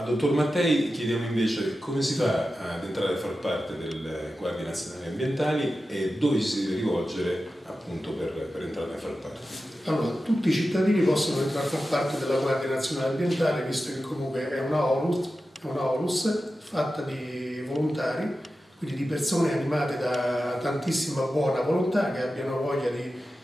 A dottor Mattei chiediamo invece come si fa ad entrare a far parte delle Guardie Nazionali Ambientali e dove si deve rivolgere appunto per, per entrare a far parte. Allora, tutti i cittadini possono entrare a far parte della Guardia Nazionale Ambientale, visto che comunque è una OLUS, è una OLUS fatta di volontari, quindi di persone animate da tantissima buona volontà che abbiano voglia di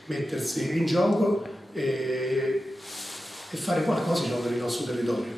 mettersi in gioco e, e fare qualcosa per il nostro territorio.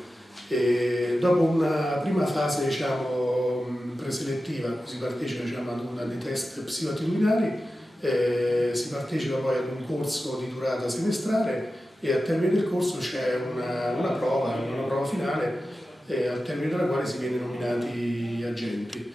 E dopo una prima fase diciamo, preselettiva, si partecipa diciamo, ad una dei test psicoatitudinali, eh, si partecipa poi ad un corso di durata semestrale e al termine del corso c'è una, una, prova, una prova finale eh, al termine della quale si viene nominati agenti.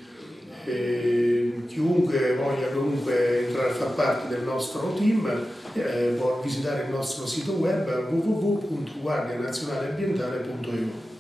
E chiunque voglia comunque entrare a far parte del nostro team eh, può visitare il nostro sito web www.guardianazionaleambientale.eu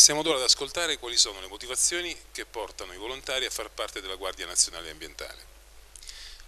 Passiamo ora ad ascoltare quali sono le motivazioni che portano i volontari a far parte della Guardia Nazionale Ambientale.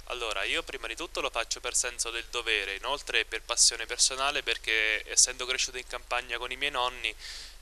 Allora, io prima di tutto lo faccio per senso del dovere, inoltre per passione personale perché essendo cresciuto in campagna con i miei nonni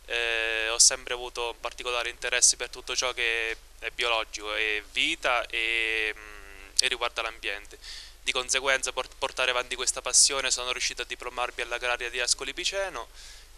eh, ho sempre avuto particolare interesse per tutto ciò che è biologico, è vita e, mm, e riguarda l'ambiente. Di conseguenza portare avanti questa passione sono riuscito a diplomarmi all'agraria di Ascoli Piceno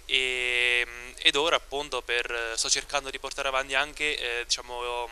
e, ed ora appunto per, sto cercando di portare avanti anche eh, diciamo, um,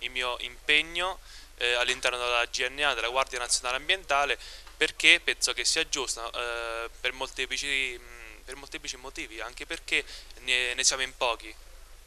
il mio impegno eh, all'interno della GNA, della Guardia Nazionale Ambientale, perché penso che sia giusto eh, per, molteplici, per, molteplici, motivi, anche perché ne, ne siamo in pochi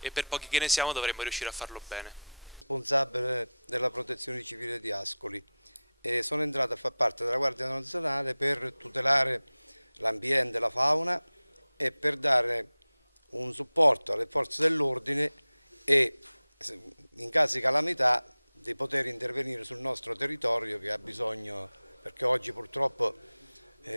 e per pochi che ne siamo dovremmo riuscire a farlo bene.